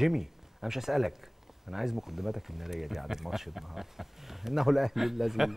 جيمي أنا مش هسألك. أنا عايز مقدماتك الناريه دي عن الماتش النهارده. إنه الأهلي الذي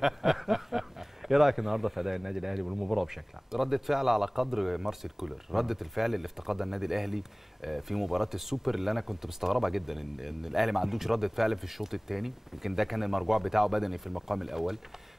إيه رأيك النهارده في أداء النادي الأهلي والمباراة بشكل عام؟ ردة فعل على قدر مارسيل كولر. ردة الفعل اللي افتقدها النادي الأهلي آه، في مباراة السوبر اللي أنا كنت مستغربها جدا ان, إن الأهلي ما عندوش ردة فعل في الشوط الثاني. يمكن ده كان المرجوع بتاعه بدني في المقام الأول. آه،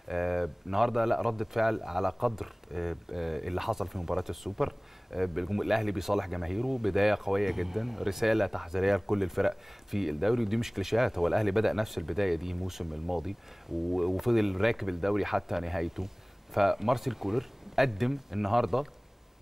النهارده لا ردة فعل على قدر آه، آه، اللي حصل في مباراة السوبر. آه، الأهلي بيصالح جماهيره بداية قوية جدا رسالة تحذيرية لكل الفرق في الدوري ودي مش كليشيهات. هو الأهلي بدأ نفس البداية دي الموسم الماضي وفضل راكب الدوري حتى نهايته. فمارسيل كولر قدم النهارده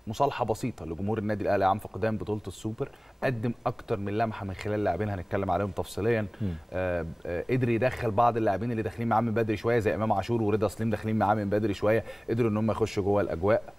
مصالحة بسيطة لجمهور النادي الأهلي عن فقدان بطولة السوبر قدم أكتر من لمحة من خلال اللاعبين هنتكلم عليهم تفصيليا. آه قدر يدخل بعض اللاعبين اللي داخلين معاه من بدري شوية زي إمام عاشور ورضا سليم داخلين معاه من بدري شوية قدروا إن هم يخشوا جوه الأجواء.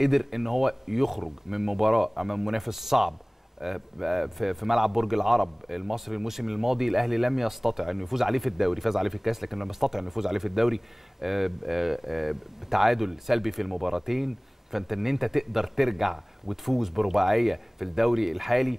قدر إن هو يخرج من مباراة أمام منافس صعب آه، آه، في ملعب برج العرب المصري الموسم الماضي. الأهلي لم يستطع إنه يفوز عليه في الدوري فاز عليه في الكاس لكن لم يستطع إنه يفوز عليه في الدوري. آه، بتعادل سلبي في المباراتين. فانت ان انت تقدر ترجع وتفوز برباعية في الدوري الحالي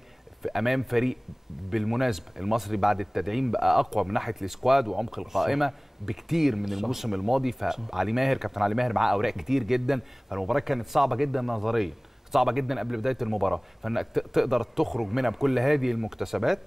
امام فريق بالمناسبة المصري بعد التدعيم بقى أقوى من ناحية السكواد وعمق القائمة بكتير من الموسم الماضي فعلي ماهر كابتن علي ماهر معاه أوراق كتير جدا فالمباراة كانت صعبة جدا نظريا صعبة جدا قبل بداية المباراة فإنك تقدر تخرج منها بكل هذه المكتسبات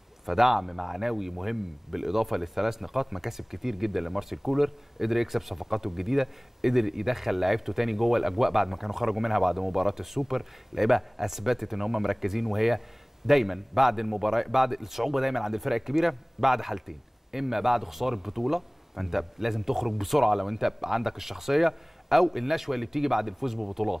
فدعم معنوي مهم بالإضافة للثلاث نقاط مكاسب كتير جدا لمارسيل كولر قدر يكسب صفقاته الجديدة قدر يدخل لعيبته تاني جوه الأجواء بعد ما كانوا خرجوا منها بعد مباراة السوبر. لعيبه أثبتت إن هم مركزين وهي دايما بعد المباراة بعد الصعوبة دايما عند الفرق الكبيرة بعد حالتين إما بعد خسارة بطولة فأنت لازم تخرج بسرعة لو أنت عندك الشخصية أو النشوة اللي بتيجي بعد الفوز ببطولات.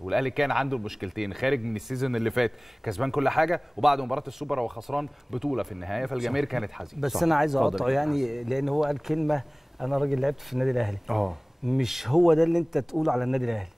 والأهلي كان عنده المشكلتين خارج من ال season اللي فات كسبان كل حاجة وبعد مباراة السوبر هو خسران بطولة في النهاية فالجماهير كانت حزينة. بس صح. أنا عايز اقطعه يا يعني لأن هو قال كلمة أنا راجل لعبت في النادي الأهلي. آه. مش هو ده اللي أنت تقوله على النادي الأهلي.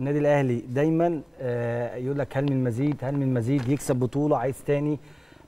النادي الأهلي دايما آه، يقول لك هل من مزيد هل من مزيد يكسب بطولة عايز تاني.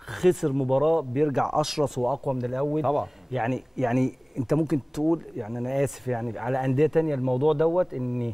خسر مباراة بيرجع أشرس وأقوى من الأول. طبعا. يعني يعني أنت ممكن تقول يعني أنا آسف يعني على أندية تانية الموضوع دوت إن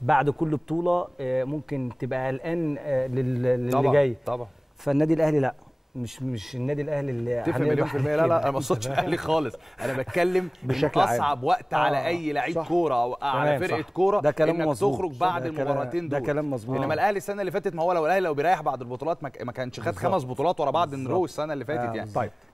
بعد كل بطولة آه، ممكن تبقى قلقان آه، لل- للي طبعا جاي. طبعا. فالنادي الأهلي لأ. مش مش النادي الأهلي اللي تفهم مليون في المية لا. لا أنا ما اقصدش الأهلي خالص أنا بتكلم بشكل عام. أصعب وقت آه، على أي لعيب. كورة أو على فرقة. كورة ده كلام إنك. تخرج بعد ده المباراتين ده دول كلام مظبوط. إنما الأهلي السنة اللي فاتت ما هو لو الأهلي لو بيريح بعد البطولات ما كانش خد. خمس بطولات ورا بعض إن رو بالظبط. السنة اللي فاتت آه، يعني طيب